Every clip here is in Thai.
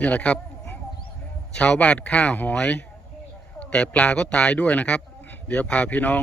นี่แหละครับ ชาวบ้านฆ่าหอย แต่ปลาก็ตายด้วยนะครับ เดี๋ยวพาพี่น้อง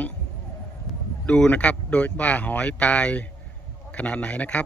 ดูนะครับ โดยว่าหอยตายขนาดไหนนะครับ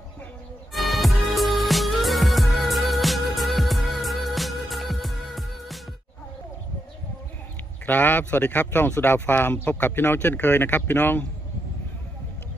ครับ สวัสดีครับช่องสุดาฟาร์ม พบกับพี่น้องเช่นเคยนะครับ พี่น้อง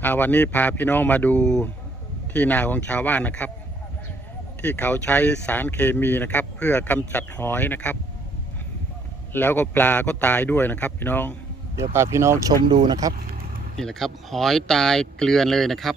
อาวันนี้พาพี่น้องมาดูที่นาของชาวบ้านนะครับ ที่เขาใช้สารเคมีนะครับ เพื่อกำจัดหอยนะครับ แล้วก็ปลาก็ตายด้วยนะครับ พี่น้อง เดี๋ยวพาพี่น้องชมดูนะครับ นี่แหละครับ หอยตายเกลือนเลยนะครับ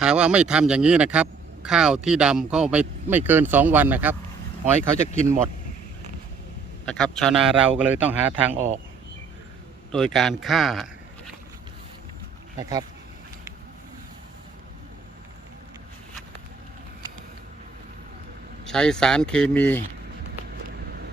หากว่าไม่ทำอย่างนี้นะครับ ข้าวที่ดำก็ไม่ไม่เกินสองวันนะครับ หอยเขาจะกินหมดนะครับ ชาวนาเราก็เลยต้องหาทางออก โดยการฆ่านะครับ ช้สารเคมี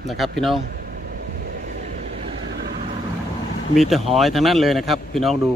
นะครับพี่น้อง มีแต่หอยทั้งนั้นเลยนะครับ พี่น้องดู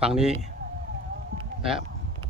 ฝั่งนี้นะ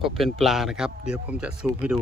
ก็เป็นปลานะครับ เดี๋ยวผมจะซูมให้ดู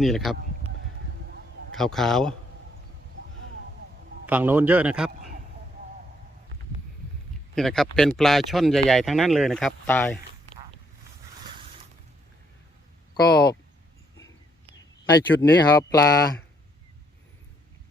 นี่แหละครับ ขาวๆ ฝั่งโน้นเยอะนะครับ นี่นะครับเป็นปลาช่อนใหญ่ ๆ ทั้งนั้นเลยนะครับ ตาย ก็ในจุดนี้ครับปลา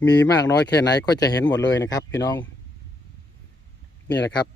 มีมากน้อยแค่ไหนก็จะเห็นหมดเลยนะครับ พี่น้อง นี่แหละครับ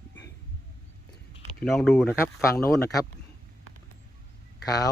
พี่น้องดูนะครับฝั่งโน้นนะครับ ขาว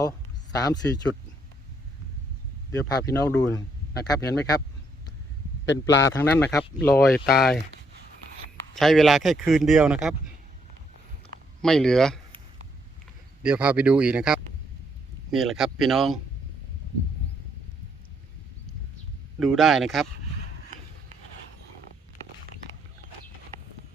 สามสี่จุด เดี๋ยวพาพี่น้องดูนะครับ เห็นไหมครับ เป็นปลาทั้งนั้นนะครับลอยตาย ใช้เวลาแค่คืนเดียวนะครับ ไม่เหลือ เดี๋ยวพาไปดูอีกนะครับ นี่แหละครับ พี่น้อง ดูได้นะครับ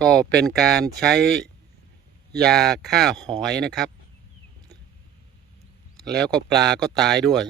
ก็เป็นการใช้ยาฆ่าหอยนะครับ แล้วก็ปลาก็ตายด้วย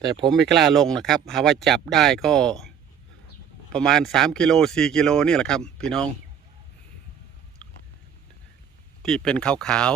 แต่ผมไม่กล้าลงนะครับหาว่าจับได้ก็ประมาณสามกิโลสี่กิโลนี่แหละครับ พี่น้อง ที่เป็นขาว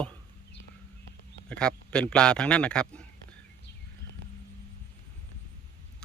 ๆนะครับ เป็นปลาทั้งนั้นนะครับ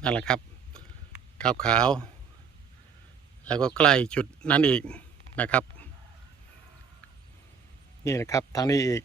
นั่นแหละครับขาวๆแล้วก็ใกล้จุดนั้นอีกนะครับ นี่แหละครับทางนี้อีก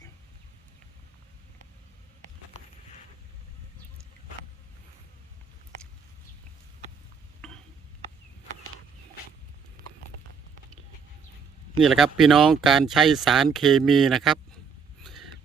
นี่แหละครับพี่น้องการใช้สารเคมีนะครับ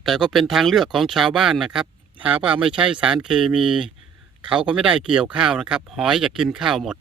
แต่ก็เป็นทางเลือกของชาวบ้านนะครับหากว่าไม่ใช้สารเคมี เขาก็ไม่ได้เกี่ยวข้าวนะครับ หอยจะกินข้าวหมด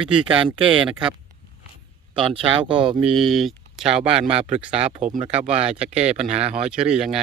วิธีการแก้นะครับ ตอนเช้าก็มีชาวบ้านมาปรึกษาผมนะครับ ว่าจะแก้ปัญหาหอยเชอรี่ยังไง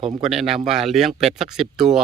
ผมก็แนะนำว่าเลี้ยงเป็ดสักสิบตัว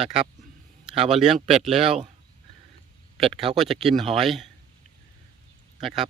นะครับหากว่าเลี้ยงเป็ดแล้ว เป็ดเขาก็จะกินหอย นะครับ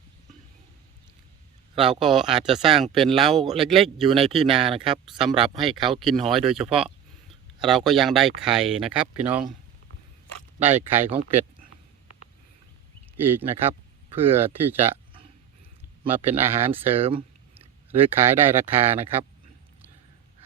เราก็อาจจะสร้างเป็นเล้าเล็กๆ อยู่ในที่นานะครับสำหรับให้เขากินหอยโดยเฉพาะ เราก็ยังได้ไข่นะครับ พี่น้องได้ไข่ของเป็ดอีกนะครับ เพื่อที่จะมาเป็นอาหารเสริม หรือขายได้ราคานะครับ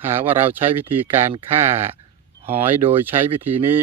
หากว่าเราใช้วิธีการฆ่าหอยโดยใช้วิธีนี้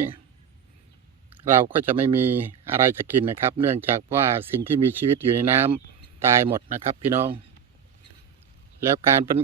เราก็จะไม่มีอะไรจะกินนะครับ เนื่องจากว่าสิ่งที่มีชีวิตอยู่ในน้ำตายหมดนะครับพี่น้อง แล้วการเป็น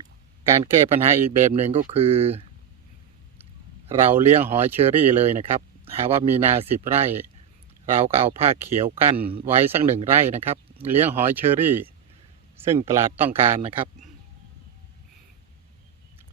การแก้ปัญหาอีกแบบหนึ่งก็คือ เราเลี้ยงหอยเชอรี่เลยนะครับ หากว่ามีนาสิบไร่ เราก็เอาผ้าเขียวกั้นไว้สักหนึ่งไร่นะครับ เลี้ยงหอยเชอรี่ ซึ่งตลาดต้องการนะครับ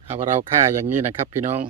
หากว่าเราฆ่าอย่างนี้นะครับ พี่น้อง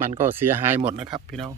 มันก็เสียหายหมดนะครับ พี่น้อง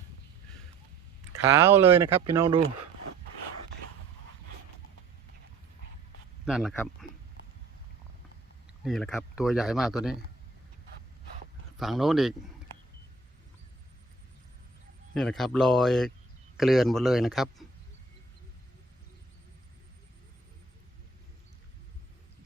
ขาวเลยนะครับพี่น้องดู นั่นแหละครับ นี่แหละครับ ตัวใหญ่มากตัวนี้ ฝั่งโน้นอีก นี่แหละครับรอยเกลือนหมดเลยนะครับ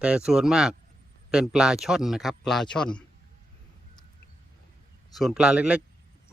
แต่ส่วนมากเป็นปลาช่อนนะครับ ปลาช่อน ส่วนปลาเล็ก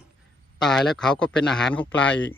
ๆ ตายแล้วเขาก็เป็นอาหารของปลาอีก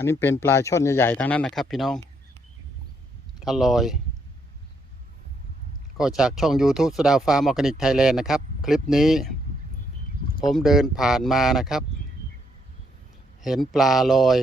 อันนี้เป็นปลาช่อนใหญ่ๆทั้งนั้นนะครับ พี่น้องก็ลอย ก็จากช่อง YouTube สดาฟาร์มออร์แกนิกไทยแลนด์นะครับ คลิปนี้ ผมเดินผ่านมานะครับ เห็นปลาลอย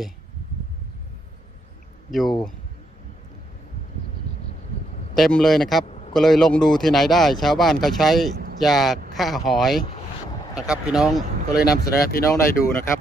อยู่ เต็มเลยนะครับ ก็เลยลงดูที่ไหนได้ ชาวบ้านเขาใช้ยาฆ่าหอยนะครับ พี่น้องก็เลยนำเสนอพี่น้องได้ดูนะครับ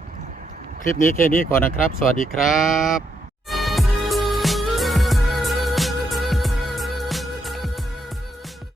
ลิปนี้แค่นี้ก่อนนะครับ สวัสดีครับ